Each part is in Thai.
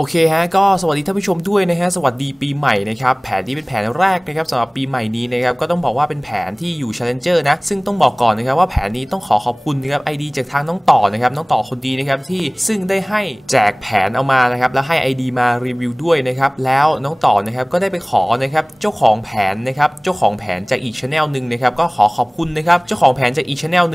โอเคฮะก็สวัสดีท่านผู้ชมด้วยนะฮะสวัสดีปีใหม่นะครับแผนนี้เป็นแผนแรกนะครับสำหรับปีใหม่นี้นะครับก็ต้องบอกว่าเป็นแผนที่อยู่ Challenger นะซึ่งต้องบอกก่อนนะครับว่าแผนนี้ต้องขอขอบคุณนะครับไอดีจากทางน้องต่อนะครับน้องต่อคนดีนะครับที่ซึ่งได้ให้แจกแผนเอามานะครับแล้วให้ ID มารีวิวด้วยนะครับแล้วน้องต่อนะครับก็ได้ไปขอนะครับเจ้าของแผนนะครับเจ้าของแผนจากอีกช anel หนึ่งนะครับก็ขอขอบคุณนะครับเจ้าของแผนจากอีกช anel ห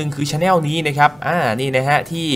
นึ่งคือช anel นี้นะครับอ่านี่นะฮะที่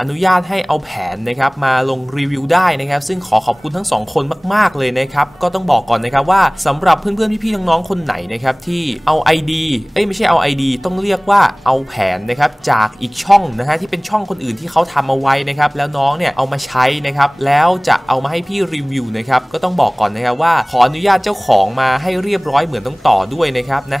อนุญาตให้เอาแผนนะครับมาลงรีวิวได้นะครับซึ่งขอขอบคุณทั้ง 2 คนมาก ๆ เลยนะครับ ก็ต้องบอกก่อนนะครับว่าสำหรับเพื่อนๆพี่ๆน้องๆคนไหนนะครับที่เอา ID เอ้ยไม่ใช่เอา ID ต้องเรียกว่าเอาแผนนะครับจากอีกช่องนะฮะที่เป็นช่องคนอื่นที่เขาทำเอาไว้นะครับแล้วน้องเนี่ยเอามาใช้นะครับแล้วจะเอามาให้พี่รีวิวนะครับก็ต้องบอกก่อนนะครับว่าขออนุญาตเจ้าของมาให้เรียบร้อยเหมือนต้องต่อด้วยนะครับนะ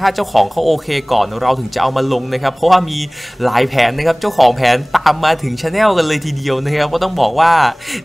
ถ้าเจ้าของเขาโอเคก่อนเราถึงจะเอามาลงนะครับ เพราะว่ามีหลายแผนนะครับเจ้าของแผนตามมาถึงช anel กันเลยทีเดียวนะครับก็ต้องบอกว่า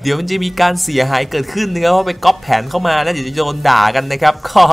เดี๋ยวมันจะมีการเสียหายเกิดขึ้นนะครับว่าไปก๊อปแผนเข้ามาแล้วเดี๋ยวจะโดนด่ากันนะครับก็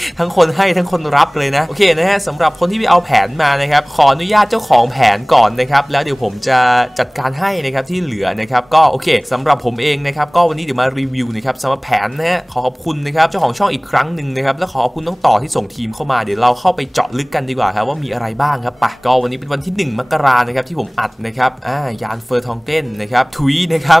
ทั้งคนให้ทั้งคนรับเลยนะโอเคนะฮะสำหรับคนที่ไปเอาแผนมานะครับขออนุญาตเจ้าของแผนก่อนนะครับแล้วเดี๋ยวผมจะจัดการให้นะครับที่เหลือนะครับก็โอเคสำหรับผมเองนะครับก็วันนี้เดี๋ยวมารีวิวนะครับสำหรับแผนนะฮะขอขอบคุณนะครับเจ้าของช่องอีกครั้งหนึ่งนะครับแล้วขอขอบคุณน้องต่อที่ส่งทีมเข้ามาเดี๋ยวเราเข้าไปเจาะลึกกันดีกว่าครับว่ามีอะไรบ้างครับไปก็วันนี้เป็นวันที่ 1 มกรานะครับที่ผมอัดนะครับอ่ายานเฟอร์ทองเกนนะครับทุยนะครับ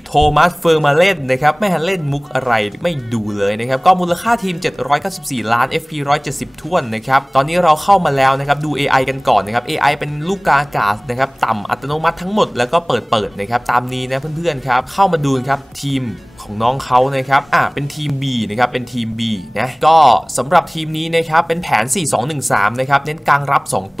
โทมัสเฟอร์มาเล่นนะครับไม่ทันเล่นมุกอะไรไม่ดูเลยนะครับก็มูลค่าทีม 794 ล้าน FP 170ท่วนนะครับตอนนี้เราเข้ามาแล้วนะครับดู AI กันก่อนนะครับ AI เป็นลูกกาอากาศนะครับต่ำอัตโนมัติทั้งหมดแล้วก็เปิดเปิดนะครับตามนี้นะเพื่อนๆครับเข้ามาดูครับทีม ของน้องเขานะครับอะเป็นทีม B นะครับเป็นทีม B นะก็สำหรับทีมนี้นะครับเป็นแผน 4-2-1-3 นะครับเน้นกลางรับ 2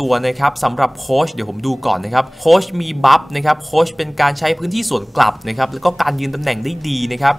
ตัวนะครับสำหรับโค้ชเดี๋ยวผมดูก่อนนะครับโค้ชมีบัฟนะครับโค้ชเป็นการใช้พื้นที่ส่วนกลับนะครับแล้วก็การยืนตำแหน่งได้ดีนะครับ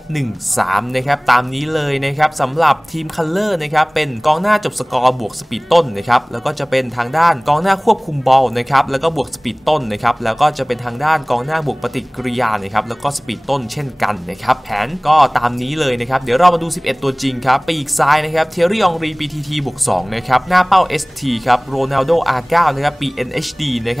4-2-1-3 นะครับตามนี้เลยนะครับสำหรับทีมคัลเลอร์นะครับเป็นกองหน้าจบสกอร์บวกสปีดต้นนะครับแล้วก็จะเป็นทางด้านกองหน้าควบคุมบอลนะครับแล้วก็บวกสปีดต้นนะครับแล้วก็จะเป็นทางด้านกองหน้าบวกปฏิกิริยานะครับแล้วก็สปีดต้นเช่นกันนะครับแผนก็ตามนี้เลยนะครับ เดี๋ยวเรามาดู 11 ตัวจริงครับปีกซ้ายนะครับเทอรี่องรี PTT บวก2นะครับหน้าเป้า ST ครับโรนัลโด R9 นะครับปี NHD นะค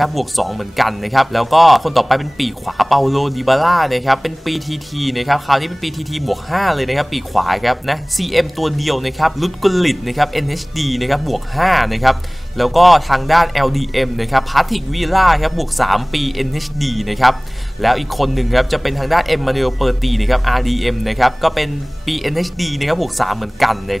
รับบวก 2 เหมือนกันนะครับแล้วก็คนต่อไปเป็นปีกขวาเปาโลดิบาล่านะครับเป็นปี TT นะครับคราวนี้เป็นปี TT บวก 5 เลยนะครับปีกขวาครับนะ CM ตัวเดียวนะครับลุดกุลิตนะครับ NHD นะครับบวก5นะครับ แล้วก็ทางด้าน LDM นะครับพาติกวีล่าครับบวก 3 ปี NHD นะครับแล้วอีกคนหนึ่งครับจะเป็นทางด้านเอ็มมานูเอลเปอร์ตีนะครับ RDM นะครับก็เป็นปี NHD นะครับบวก 3 เหมือนกันนะ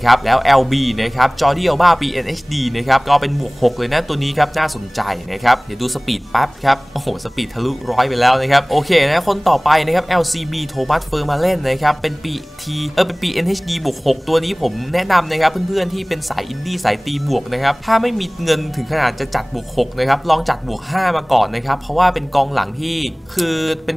ครับแล้ว LB นะครับจอร์ดี้อัลบาปี NHD นะครับก็เป็นบวก 6 เลยนะตัวนี้ครับน่าสนใจนะครับเดี๋ยวดูสปีดแป๊บครับโอ้โหสปีดทะลุร้อยไปแล้วนะครับโอเคนะคนต่อไปนะครับ LCB โทมัสเฟอร์มาเล่นนะครับเป็นปี T เออเป็นปี NHD บวก 6 ตัวนี้ผมแนะนำนะครับเพื่อนๆที่เป็นสายอินดี้สายตีบวกนะครับถ้าไม่มีเงินถึงขนาดจะจัดบวก6นะครับลองจัดบวก 5 มาก่อนนะครับเพราะว่าเป็นกองหลังที่คือเป็น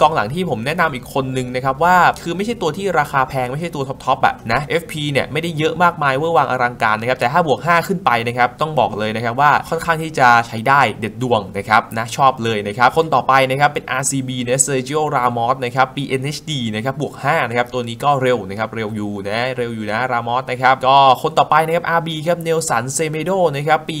กองหลังที่ผมแนะนำอีกคนนึงนะครับว่าคือไม่ใช่ตัวที่ราคาแพงไม่ใช่ตัวท็อปๆอะนะ FP เนี่ยไม่ได้เยอะมากมายเวอร์วางอลังการนะครับแต่ถ้าบวก 5 ขึ้นไปนะครับต้องบอกเลยนะครับว่าค่อนข้างที่จะใช้ได้เด็ดดวงนะครับนะชอบเลยนะครับคนต่อไปนะครับเป็น RCB นะเซอร์จิโอรามอสนะครับปี NHD นะครับบวก5นะครับตัวนี้ก็เร็วนะครับเร็วอยู่นะเร็วอยู่นะรามอสนะครับก็คนต่อไปนะครับ RB ครับเนลสันเซเมโดนะครับปี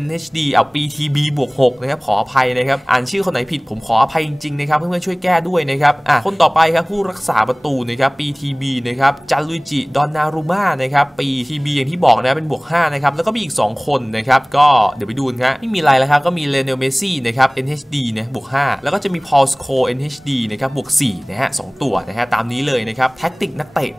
NHD เอาปี TB บวก6นะครับขออภัยนะครับอ่านชื่อคนไหนผิดผมขออภัยจริงๆนะครับเพื่อนๆช่วยแก้ด้วยนะครับอะคนต่อไปครับผู้รักษาประตูนะครับปี TB นะครับจันลุจิดอนนารูมานะครับปี TB อย่างที่บอกนะเป็นบวก5นะครับแล้วก็มีอีก 2 คนนะครับก็เดี๋ยวไปดูนะไม่มีอะไรแล้วครับก็มีเลเนลเมซี่นะครับ NHD นะบวก5แล้วก็จะมีพอลสโค NHD นะครับบวก4นะฮะสตัวนะฮะตามนี้เลยนะครับแท็กติกนักเตะ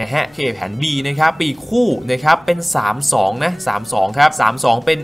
นะฮะเคแผน B นะครับปีคู่นะครับเป็น 3-2นะ3-2ครับ3-2 เป็น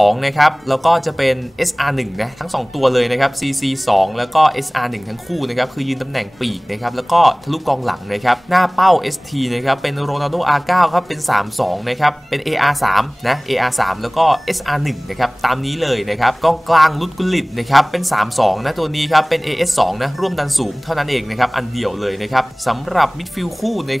2นะครับ แล้วก็จะเป็น SR1 นะ ทั้ง 2 ตัวเลยนะครับ CC2 แล้วก็ SR1 ทั้งคู่นะครับ คือยืนตำแหน่งปีกนะครับ แล้วก็ทะลุกองหลังนะครับ หน้าเป้า ST นะครับ เป็นโรนัลโด R9 ครับ เป็น 3-2 นะครับ เป็น AR3 นะ AR3 แล้วก็ SR1 นะครับ ตามนี้เลยนะครับ กองกลางลุดกุลิตนะครับ เป็น 3-2 นะตัวนี้ครับ เป็น AS2 นะ ร่วมดันสูงเท่านั้นเองนะครับ อันเดียวเลยนะครับสำหรับมิดฟิลด์คู่นะ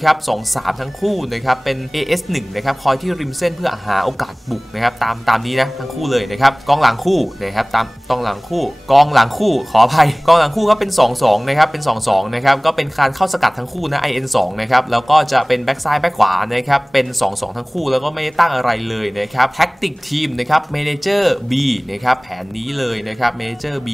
ครับ2-3 ทั้งคู่นะครับ เป็น AS1 นะครับ คอยที่ริมเส้นเพื่อหาโอกาสบุกนะครับ ตามตามนี้นะทั้งคู่เลยนะครับกองหลังคู่นะครับตามกองหลังคู่กองหลังคู่ขออภัยกองหลังคู่ก็เป็น 2-2นะครับเป็น 2-2นะครับก็เป็นการเข้าสกัดทั้งคู่นะ IN2 นะครับแล้วก็จะเป็นแบ็กซ้ายแบ็กขวานะครับเป็น 2-2 ทั้งคู่แล้วก็ไม่ได้ตั้งอะไรเลยนะครับแท็กติกทีมนะครับเมนเจอร์ B นะครับแผนนี้เลยนะครับเมนเจอร์ B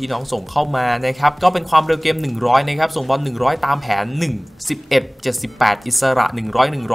ที่น้องส่งเข้ามานะครับก็เป็นความเร็วเกม 100นะครับส่งบอล100 ตามแผน 1 11 78 อิสระ 100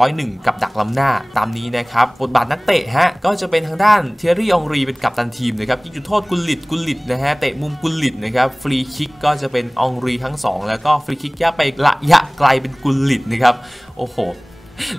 101 กับดักลำหน้าตามนี้นะครับบทบาทนักเตะฮะก็จะเป็นทางด้านเทอรี่องรีเป็นกัปตันทีมนะครับยิงจุดโทษกุลิตกุลิตนะฮะเตะมุมกุลิตนะครับฟรีคิกก็จะเป็นองรีทั้ง 2 แล้วก็ฟรีคิกยะไประยะไกลเป็นกุลิตนะครับโอ้โห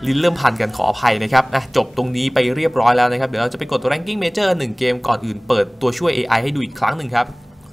ลิ้นเริ่มพันกันขออภัยนะครับนะจบตรงนี้ไปเรียบร้อยแล้วนะครับ เดี๋ยวเราจะไปกด ranking major 1 เกมก่อนอื่นเปิดตัวช่วย AI ให้ดูอีกครั้งหนึ่งครับ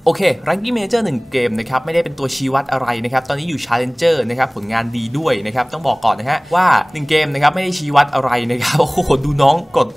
โอเค ranking major 1 เกมนะครับ ไม่ได้เป็นตัวชี้วัดอะไรนะครับ ตอนนี้อยู่ challenger นะครับ ผลงานดีด้วยนะครับ ต้องบอกก่อนนะฮะว่า 1 เกมนะครับ ไม่ได้ชี้วัดอะไรนะครับ โอ้โห ดูน้องกด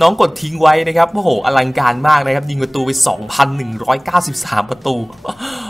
น้องกดทิ้งไว้นะครับโอ้โหอลังการมากนะครับยิงประตูไป 2,193 ประตู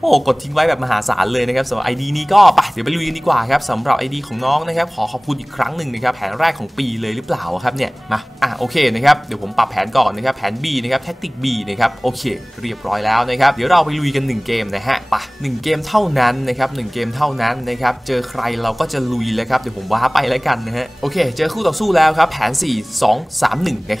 โอ้โหกดทิ้งไว้แบบมหาศาลเลยนะครับสำหรับ ID นี้ก็ไปเดี๋ยวไปลุยกันดีกว่าครับสำหรับ ID ของน้องนะครับขอขอบคุณอีกครั้งหนึ่งนะครับแผนแรกของปีเลยหรือเปล่าครับเนี่ยมาอะโอเคนะครับเดี๋ยวผมปรับแผนก่อนนะครับแผน B นะครับแท็กติก B นะครับโอเค เรียบร้อยแล้วนะครับเดี๋ยวเราไปลุยกัน 1 เกมนะฮะไป1เกมเท่านั้นนะครับ1เกมเท่านั้นนะครับเจอใครเราก็จะลุยแล้วครับเดี๋ยวผมว้าไปแล้วกันนะฮะโอเค เจอคู่ต่อสู้แล้วครับแผน 4 2 3 1นะ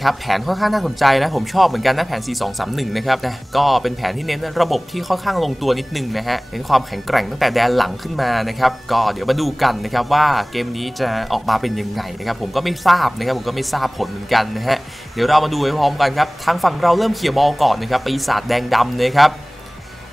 ครับแผนค่อนข้างน่าสนใจนะผมชอบเหมือนกันนะแผน 4 2 3 1 นะครับนะก็เป็นแผนที่เน้นระบบที่ค่อนข้างลงตัวนิดนึงนะฮะเน้นความแข็งแกร่งตั้งแต่แดนหลังขึ้นมานะครับก็เดี๋ยวมาดูกันนะครับว่าเกมนี้จะออกมาเป็นยังไงนะครับผมก็ไม่ทราบนะครับผมก็ไม่ทราบผลเหมือนกันนะฮะเดี๋ยวเรามาดูไปพร้อมกันครับทางฝั่งเราเริ่มเขี่ยบอลก่อนนะครับปีศาจแดงดำนะครับ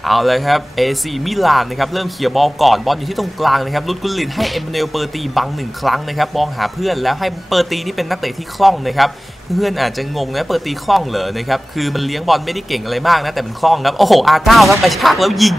เอาเลยครับ AC มิลานนะครับเริ่มเขี่ยบอลก่อนบอลอยู่ที่ตรงกลางนะครับลุดกุลินให้เอมเนลเปอร์ตีบังหนึ่งครั้งนะครับมองหาเพื่อนแล้วให้เปอร์ตีนี่เป็นนักเตะที่คล่องนะครับ เพื่อนอาจจะงงนะเปอร์ตีคล่องเหรอนะครับคือมันเลี้ยงบอลไม่ได้เก่งอะไรมากนะแต่มันคล่องครับโอ้โห R9 ครับกระชากแล้วยิง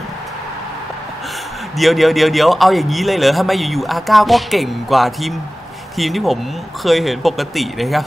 เดี๋ยวเดี๋ยวเดี๋ยวเดี๋ยวเอาอย่างนี้เลยเหรอทำไมอยู่ๆ R9 ก็เก่งกว่าทีมทีมที่ผมเคยเห็นปกตินะครับ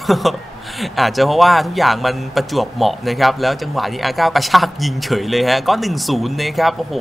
อาจจะเพราะว่าทุกอย่างมันประจวบเหมาะนะครับ แล้วจังหวะนี้ R9 กระชากยิงเฉยเลยฮะ ก็ 1-0 นะครับ โอ้โห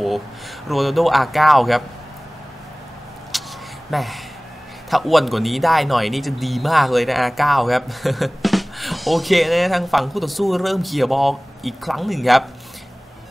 โรนัลโด R9 ครับแม่ถ้าอ้วนกว่านี้ได้หน่อยนี่จะดีมากเลยนะ R9 ครับ โอเคนะทางฝั่งคู่ต่อสู้เริ่มเคลียบอลอีกครั้งหนึ่งครับ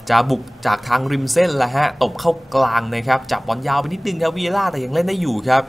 จะบุกจากทางริมเส้นแล้วฮะตบเข้ากลางนะครับจับบอลยาวไปนิดนึงครับวีล่าแต่ยังเล่นได้อยู่ครับ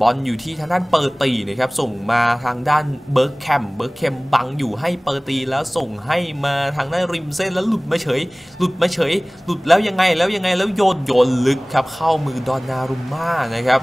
บอลอยู่ที่ทางด้านเปอร์ตีนะครับส่งมาทางด้านเบิร์กแคมเบิร์กแคมบังอยู่ให้เปอร์ตีแล้วส่งให้มาทางด้านริมเส้นแล้วหลุดมาเฉย หลุดมาเฉย หลุดแล้วยังไงแล้วยังไงแล้วโยนโยนลึกครับเข้ามือดอนนารุมม่านะครับ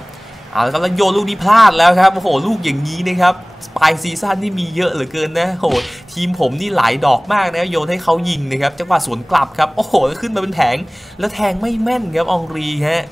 เอาละครับแล้วโยนลูกนี้พลาดแล้วครับโอ้โหลูกอย่างนี้นะครับปลายซีซั่นนี่มีเยอะเหลือเกินนะโอ้โหทีมผมนี่หลายดอกมากนะโยนให้เขายิงนะครับจังหวะสวนกลับครับโอ้โหขึ้นมาเป็นแผงแล้วแทงไม่แม่นครับองรีฮะ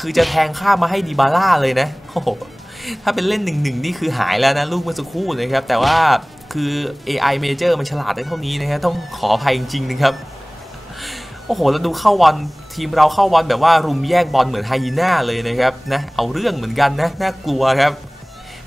คือจะแทงข้ามมาให้ดีบาร่าเลยนะโอ้โหถ้าเป็นเล่นหนึ่งหนึ่งนี่คือหายแล้วนะลูกเมื่อสักครู่นะครับแต่ว่าคือ AI Major มันฉลาดได้เท่านี้นะครับต้องขออภัยจริงๆนะครับ อ้โห แล้วดูเข้าวันทีมเราเข้าวันแบบว่ารุมแย่งบอลเหมือนไฮยีน่าเลยนะครับนะเอาเรื่องเหมือนกันนะน่ากลัวครับ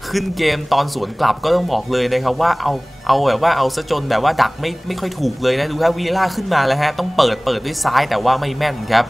ขึ้นเกมตอนสวนกลับก็ต้องบอกเลยนะครับว่าเอาเอาแบบว่าเอาซะจนแบบว่าดักไม่ไม่ค่อยถูกเลยนะดูครับวีล่าขึ้นมาแล้วฮะต้องเปิดเปิดด้วยซ้ายแต่ว่าไม่แม่นครับ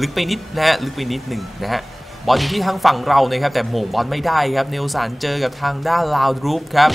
ลึกไปนิดนะฮะลึกไปนิดหนึ่งนะฮะบอลอยู่ที่ทางฝั่งเรานะครับแต่โหม่งบอลไม่ได้ครับเนลสันเจอกับทางด้านลาวดรูปครับ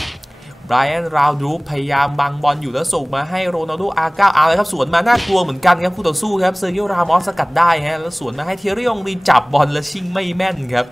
ไบรอันราวดูพยายามบังบอลอยู่แล้วส่งมาให้โรนัลโดอาร์เก้าเอาเลยครับสวนมาน่ากลัวเหมือนกันครับคู่ต่อสู้ครับเซอร์เกียรามอสสกัดได้ฮะแล้วสวนมาให้เทเรียองรีจับบอลและชิงไม่แม่นครับ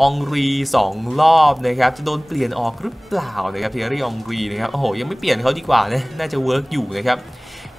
องรีสองรอบนะครับจะโดนเปลี่ยนออกหรือเปล่านะครับเทเรียองรีนะครับโอ้โหยังไม่เปลี่ยนเขาดีกว่านะน่าจะเวิร์กอยู่นะครับ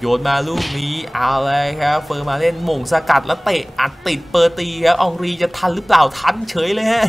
โยนมาลูกนี้เอาเลยครับเฟอร์มาเล่นหม่งสกัดแล้วเตะอัดติดเปอร์ตีครับอองรีจะทันหรือเปล่าทันเฉยเลยฮะ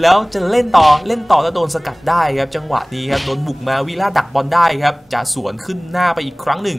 แล้วจะเล่นต่อเล่นต่อแล้วโดนสกัดได้ครับจังหวะนี้ครับโดนบุกมาวิล่าดักบอลได้ครับจะสวนขึ้นหน้าไปอีกครั้งหนึ่ง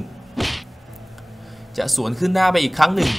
จะสวนขึ้นหน้าไปอีกครั้งหนึ่ง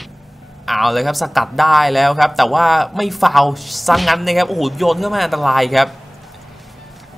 เอาเลยครับสกัดได้แล้วครับ แต่ว่าไม่ฟาวซังงั้นนะครับโอ้โหโยนเข้ามาอันตรายครับ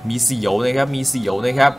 มีเสียวนะครับมีเสียวนะครับ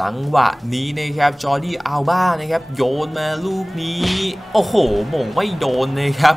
จังหวะนี้นะครับจอร์ดี้อัลบ้านะครับโยนมาลูกนี้ โอ้โหมงไม่โดนนะครับ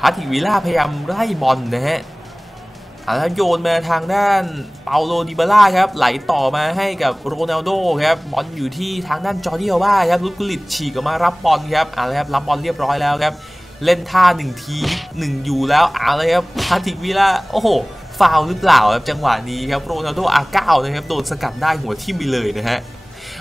พาติวิล่าพยายามไล่บอลนะฮะแล้วโยนมาทางด้านเปาโลดิบาล่าครับไหลต่อมาให้กับโรนัลโดครับบอลอยู่ที่ทางด้านจอร์ดี้อัลบ้าครับลุกลิดฉีกออกมารับบอลครับเอาละครับรับบอลเรียบร้อยแล้วครับ เล่นท่า1ที1อยู่แล้วเอาละครับพาติวิล่าโอ้โห ฟาวหรือเปล่าครับจังหวะนี้ครับโรนัลโดอาร์เก้านะครับโดนสกัดได้หัวทิ่มไปเลยนะฮะ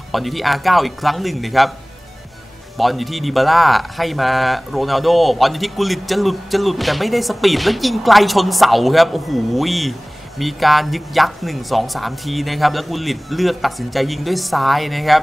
บอลอยู่ที่อาร์เก้าอีกครั้งหนึ่งนะครับบอลอยู่ที่ดิบาร่าให้มาโรนัลโดบอลอยู่ที่กุลิตจะหลุดจะหลุดแต่ไม่ได้สปีดแล้วยิงไกลชนเสาครับโอ้โหมีการยึกยัก1 2 3 ทีนะครับแล้วกุลิตเลือกตัดสินใจยิงด้วยซ้ายนะครับ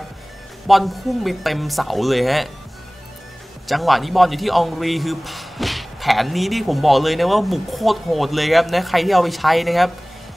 บอลพุ่งไปเต็มเสาเลยฮะจังหวะนี้บอลอยู่ที่องรีคือ นนี้ที่ผมบอกเลยนะว่าบุกโคตรโหดเลยครับนะใครที่เอาไปใช้นะครับ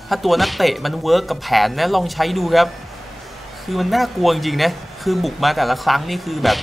ถ้าตัวนักเตะมันเวิร์กกับแผนนะลองใช้ดูครับ คือมันน่ากลัวจริงนะคือบุกมาแต่ละครั้งนี่คือแบบ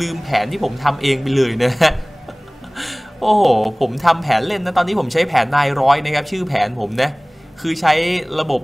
ลืมแผนที่ผมทำเองไปเลยนะฮะโอ้โหผมทำแผนเล่นนะตอนนี้ผมใช้แผนนายร้อยนะครับ ชื่อแผนผมนะคือใช้ระบบ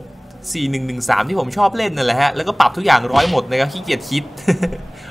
4113 ที่ผมชอบเล่นนั่นแหละฮะแล้วก็ปรับทุกอย่างร้อยหมดนะครับขี้เกียจคิด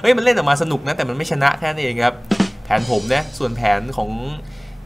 เฮ้ยมันเล่นออกมาสนุกนะแต่มันไม่ชนะแค่นั้นเองครับแผนผมนะส่วนแผนของ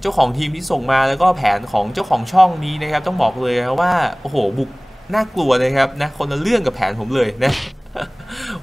จ้าของทีมที่ส่งมาแล้วก็แผนของเจ้าของช่องนี้นะครับ ต้องบอกเลยว่าโอ้โหบุกน่ากลัวนะครับนะคนละเรื่องกับแผนผมเลยนะ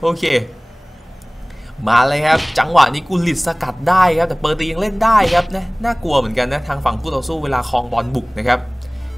โอเค มาเลยครับ จังหวะนี้กุลิดสกัดได้ครับแต่เปิดตียังเล่นได้ครับนะน่ากลัวเหมือนกันนะทางฝั่งผู้ต่อสู้เวลาคลองบอลบุกนะครับ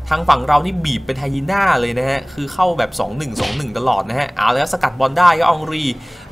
ทางฝั่งเรานี่บีบเป็นไฮยีน่าเลยนะฮะ คือเข้าแบบ 2-1 2-1 ตลอดนะฮะ เอาแล้วสกัดบอลได้ก็องรี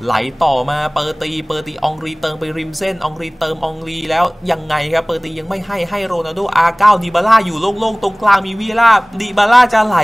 ไหลต่อมาเปอร์ตี เปอร์ตีองรีเติมไปริมเส้นองรีเติมองรีแล้วยังไงครับเปอร์ตียังไม่ให้ให้โรนัลโดอาร์เก้าดีบาร่าอยู่โล่งๆ ตรงกลางมีวีล่าดีบาร่าจะไหล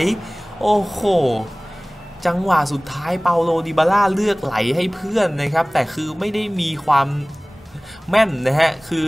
โอ้โหจังหวะสุดท้ายเปาโลดิบาร่าเลือกไหลให้เพื่อนนะครับ แต่คือไม่ได้มีความแม่นนะฮะ คือ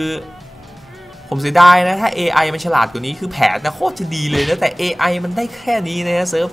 ผมเสียดายนะ ถ้า AI มันฉลาดกว่านี้คือแผนนะโคตรจะดีเลยนะ แต่ AI มันได้แค่นี้นะเซิร์ฟ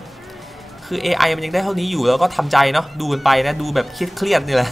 คือ AI มันยังได้เท่านี้อยู่แล้วก็ทำใจเนาะดูกันไปนะ ดูแบบเครียดๆนี่แหละ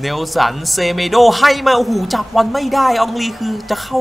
เนลสันเซเมโดให้มาโอ้โหจับบอลไม่ได้องลีคือจะเข้า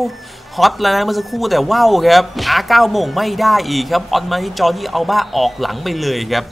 ฮอตแล้วนะเมื่อสักครู่แต่ว้าวครับอาเก้าโมงไม่ได้อีกครับบอลมาที่จอที่เอาบ้าออกหลังไปเลยครับ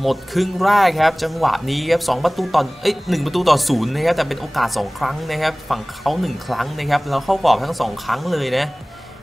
หมดครึ่งแรกครับจังหวะนี้ครับสประตูต่อเอ้ยหประตูต่อศูนย์นะครับแต่เป็นโอกาส 2 ครั้งนะครับฝั่งเขา1 ครั้งนะครับแล้วเข้ากรอบทั้ง 2 ครั้งเลยนะ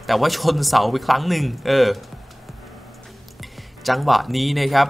แต่ว่าชนเสาไปครั้งหนึ่งเออจังหวะนี้นะครับ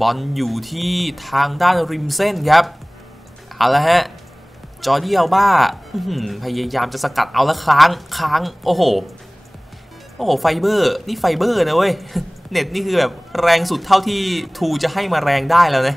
บอลอยู่ที่ทางด้านริมเส้นครับเอาละฮะจอร์ดี้อัลบ้าพยายามจะสกัดเอาละค้างค้างโอ้โหโอ้โหไฟเบอร์นี่ไฟเบอร์นะเว้ย เน็ตนี่คือแบบแรงสุดเท่าที่ทูจะให้มาแรงได้แล้วนะ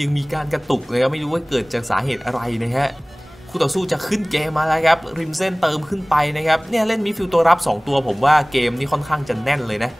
ยังมีการกระตุกเลยครับไม่รู้ว่าเกิดจากสาเหตุอะไรนะฮะคู่ต่อสู้จะขึ้นเกมมาแล้วครับ ริมเส้นเติมขึ้นไปนะครับเนี่ยเล่นมิฟิลตัวรับ 2 ตัวผมว่าเกมนี้ค่อนข้างจะแน่นเลยนะ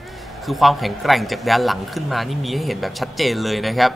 คือความแข็งแกร่งจากแดนหลังขึ้นมานี่มีให้เห็นแบบชัดเจนเลยนะครับ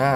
อ่า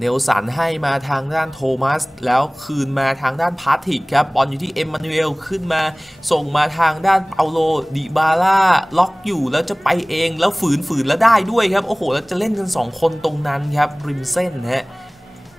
เนลสันให้มาทางด้านโทมัส แล้วคืนมาทางด้านพาร์ติกครับบอลอยู่ที่เอ็มมานูเอลขึ้นมา ส่งมาทางด้านเปาโลดิบาร่าล็อกอยู่แล้วจะไปเองแล้วฝืนฝืนแล้วได้ด้วยครับ โอ้โห แล้วจะเล่นกัน 2 คนตรงนั้นครับริมเส้นฮะ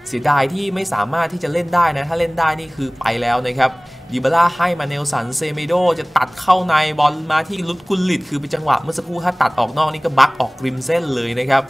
เสียดายที่ไม่สามารถที่จะเล่นได้นะ ถ้าเล่นได้นี่คือไปแล้วนะครับดิบาร่าให้มาเนลสันเซเมโดจะตัดเข้าในบอลมาที่ลุดกุลลิตคือเป็นจังหวะเมื่อสักครู่ถ้าตัดออกนอกนี่ก็บักออกริมเส้นเลยนะครับ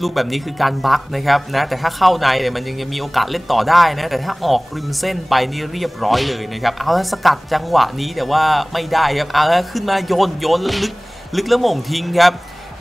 ลูกแบบนี้คือการบั๊กนะครับนะแต่ถ้าเข้าในเนี่ยมันยังมีโอกาสเล่นต่อได้นะแต่ถ้าออกริมเส้นไปนี่เรียบร้อยเลยนะครับเอาแล้วสกัดจังหวะนี้แต่ว่าไม่ได้ครับเอาแล้วขึ้นมาโยนโยนลึกลึกแล้วหม่งทิ้งครับ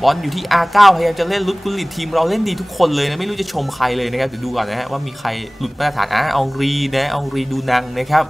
บอลอยู่ที่ R9 พยายามจะเล่นลุดกุลิตทีมเราเล่นดีทุกคนเลยนะ ไม่รู้จะชมใครเลยนะครับ เดี๋ยวดูก่อนนะฮะว่ามีใครหลุดมาตรฐานอะองรีนะองรีดูนังนะครับ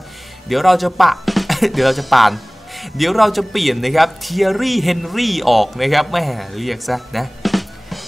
เดี๋ยวเราจะปะ เดี๋ยวเราจะปาน เดี๋ยวเราจะเปลี่ยนนะครับเทียรี่เฮนรี่ออกนะครับแม่เรียกซะนะ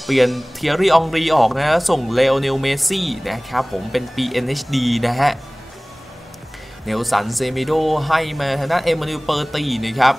ปลี่ยนเทียรี่องรีออกนะแล้วส่งเลโอเนลเมซี่นะครับผมเป็น PNHD นะฮะเนลสันเซมิโดให้มาทางด้านเอมานูเปอร์ตีนะครับ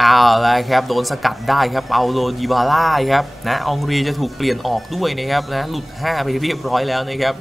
เอาละครับโดนสกัดได้ครับเปาโลดิบาร่าครับนะองรีจะถูกเปลี่ยนออกด้วยนะครับนะหลุด 5 ไปเรียบร้อยแล้วนะครับ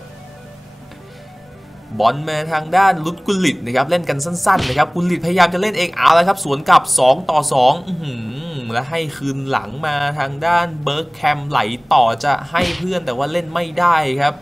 บอลมาทางด้านลุดกุลิตนะครับเล่นกันสั้นๆนะครับกุลิตพยายามจะเล่นเองเอาล้วครับสวนกลับ 2 ต่อ2 แล้วให้คืนหลังมาทางด้านเบิร์กแคมไหลต่อจะให้เพื่อนแต่ว่าเล่นไม่ได้ครับ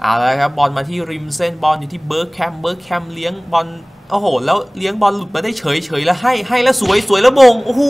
เอาละครับบอลมาที่ริมเส้นบอลอยู่ที่เบิร์กแคมเบิร์กแคมเลี้ยงบอลโอ้โหแล้วเลี้ยงบอลหลุดมาได้เฉยเฉยแล้วให้ให้แล้วสวยสวยแล้วมงโอ้โห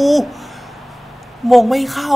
มงไม่เข้า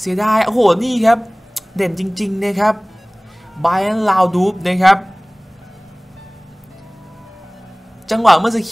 เสียดายโอ้โหนี่ครับ เด่นจริง ๆ นะครับไบรอันลาวดูบนะครับ จังหวะเมื่อสัก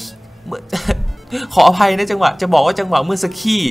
ขออภัยนะจังหวะจะบอกว่าจังหวะเมื่อสักขี้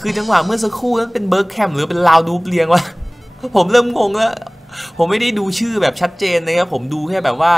คือจังหวะเมื่อสักครู่นั้นเป็นเบิร์กแคมหรือเป็นลาวดูบเลียงวะผมเริ่มงงแล้ว ผมไม่ได้ดูชื่อแบบชัดเจนนะครับ ผมดูแค่แบบว่า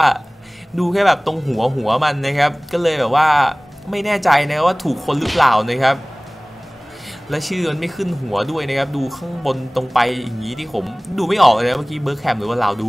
ดูแค่แบบตรงหัวหัวมันนะครับ ก็เลยแบบว่าไม่แน่ใจนะว่าถูกคนหรือเปล่านะครับ และชื่อมันไม่ขึ้นหัวด้วยนะครับ ดูข้างบนตรงไปอย่างนี้ที่ผมดูไม่ออกเลยนะเมื่อกี้เบิร์กแคมหรือว่าลาวดู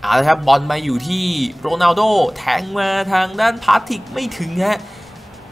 เอาละครับบอลมาอยู่ที่โรนัลโดแทงมาทางด้านพาร์ติกไม่ถึงฮะ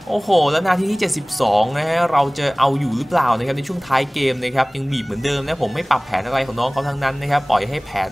โอ้โห แล้วนาทีที่ 72 นะฮะ เราจะเอาอยู่หรือเปล่านะครับในช่วงท้ายเกมนะครับ ยังบีบเหมือนเดิมนะผมไม่ปรับแผนอะไรของน้องเขาทั้งนั้นนะครับ ปล่อยให้แผน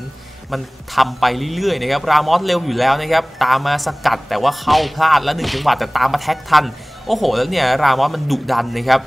มันทำไปเรื่อยๆนะครับ รามอสเร็วอยู่แล้วนะครับ ตามมาสกัดแต่ว่าเข้าพลาดแล้วหนึ่งจังหวะแต่ตามมาแท็กทัน โอ้โห แล้วเนี่ยรามอสมันดุดันนะครับ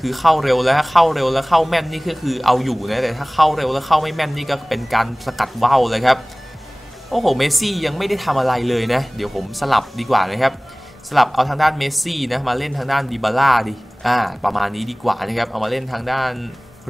คือเข้าเร็วแล้วเข้าเร็วแล้วเข้าแม่นนี่ก็คือเอาอยู่นะ แต่ถ้าเข้าเร็วแล้วเข้าไม่แม่นนี่ก็เป็นการสกัดว่าวเลยครับ โอ้โห เมสซี่ยังไม่ได้ทำอะไรเลยนะ เดี๋ยวผมสลับดีกว่านะครับ สลับเอาทางด้านเมสซี่นะมาเล่นทางด้านดิบาร่าดิอ่าประมาณนี้ดีกว่านะครับเอามาเล่นทางด้าน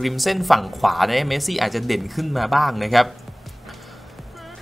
ริมเส้นฝั่งขวานะเมสซี่อาจจะเด่นขึ้นมาบ้างนะครับ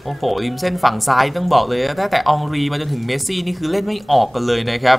โอ้โหริมเส้นฝั่งซ้ายต้องบอกเลยตั้งแต่องรีมาจนถึงเมสซี่นี่คือเล่นไม่ออกกันเลยนะครับ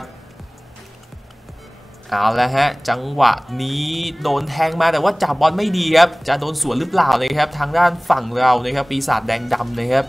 เอาละฮะจังหวะนี้โดนแทงมาแต่ว่าจับบอลไม่ดีครับจะโดนสวนหรือเปล่านะครับทางด้านฝั่งเรานะครับปีศาจแดงดำนะครับ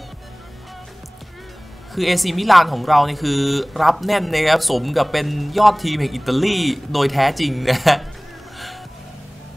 คือเอซีมิลานของเราเนี่ยคือรับแน่นนะครับสมกับเป็นยอดทีมแห่งอิตาลีโดยแท้จริงนะฮะ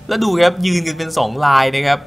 แล้วดูครับยืนกันเป็น 2 ลายนะครับ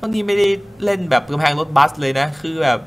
ตอนนี้ไม่ได้เล่นแบบกำแพงรถบัสเลยนะ คือแบบ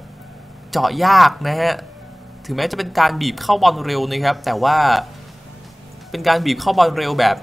เจาะยากนะฮะ ถึงแม้จะเป็นการบีบเข้าบอลเร็วนะครับ แต่ว่าเป็นการบีบเข้าบอลเร็วแบบ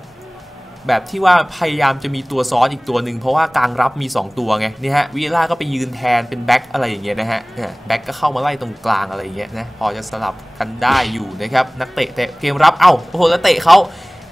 แบบที่ว่าพยายามจะมีตัวซ้อนอีกตัวหนึ่งเพราะว่ากลางรับมี 2 ตัวไงนี่ฮะวิล่าก็ไปยืนแทนเป็นแบ็คอะไรอย่างเงี้ยนะฮะแบ็คก็เข้ามาไล่ตรงกลางอะไรอย่างเงี้ยนะพอจะสลับกันได้อยู่นะครับนักเตะแต่เกมรับเอ้าโอ้โหแล้วเตะเขา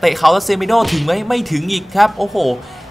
เตะเขาแล้วเซมิโดถึงไหมไม่ถึงอีกครับโอ้โห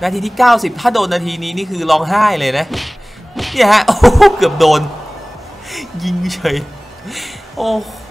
นาทีที่ 90 ถ้าโดนนาทีนี้นี่คือร้องไห้เลยนะเนี่ยฮะโอ้โหเกือบโดน ยิงเฉยโอ้โห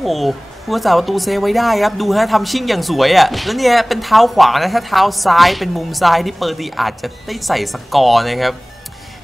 ผู้รักษาประตูเซฟไว้ได้ครับดูฮะทำชิ่งอย่างสวยอะ่ะแล้วเนี่ยเป็นเท้าขวานะถ้าเท้าซ้ายเป็นมุมซ้ายที่เปิดดีอาจจะได้ใส่สกอร์นะครับ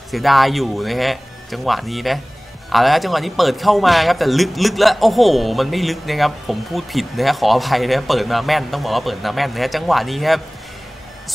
เสียดายอยู่นะฮะจังหวะนี้นะเอาละจังหวะนี้เปิดเข้ามาครับแต่ลึกลึกแล้วโอ้โห มันไม่ลึกนะครับผมพูดผิดนะฮะขออภัยนะเปิดมาแม่นต้องบอกว่าเปิดมาแม่นนะฮะจังหวะนี้ครับ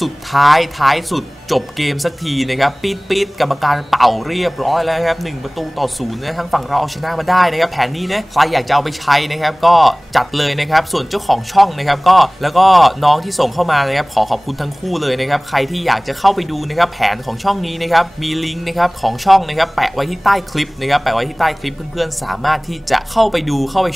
สุดท้ายท้ายสุด จบเกมสักทีนะครับปี๊ดปี๊ดกรรมการเป่าเรียบร้อยแล้วครับหประตูต่อศูนย์นะทั้งฝั่งเราเอาชนะมาได้นะครับแผนนี้นะใครอยากจะเอาไปใช้นะครับก็จัดเลยนะครับส่วนเจ้าของช่องนะครับก็แล้วก็น้องที่ส่งเข้ามานะครับขอขอบคุณทั้งคู่เลยนะครับใครที่อยากจะเข้าไปดูนะครับแผนของช่องนี้นะครับมีลิงก์นะครับของช่องนะครับแปะไว้ที่ใต้คลิปนะครับแปะไว้ที่ใต้คลิปเพื่อนๆ สามารถที่จะเข้าไปดูเข้าไป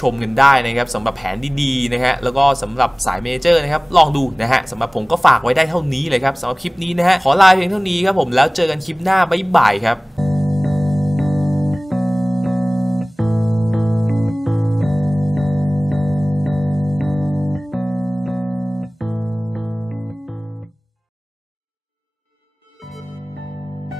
ชมกันได้นะครับสำหรับแผนดีๆนะฮะแล้วก็สำหรับสายเมเจอร์นะครับลองดูนะฮะสำหรับผมก็ฝากไว้ได้เท่านี้เลยครับสำหรับคลิปนี้นะฮะขอลาเพียงเท่านี้ครับผมแล้วเจอกันคลิปหน้าบ๊ายบายครับ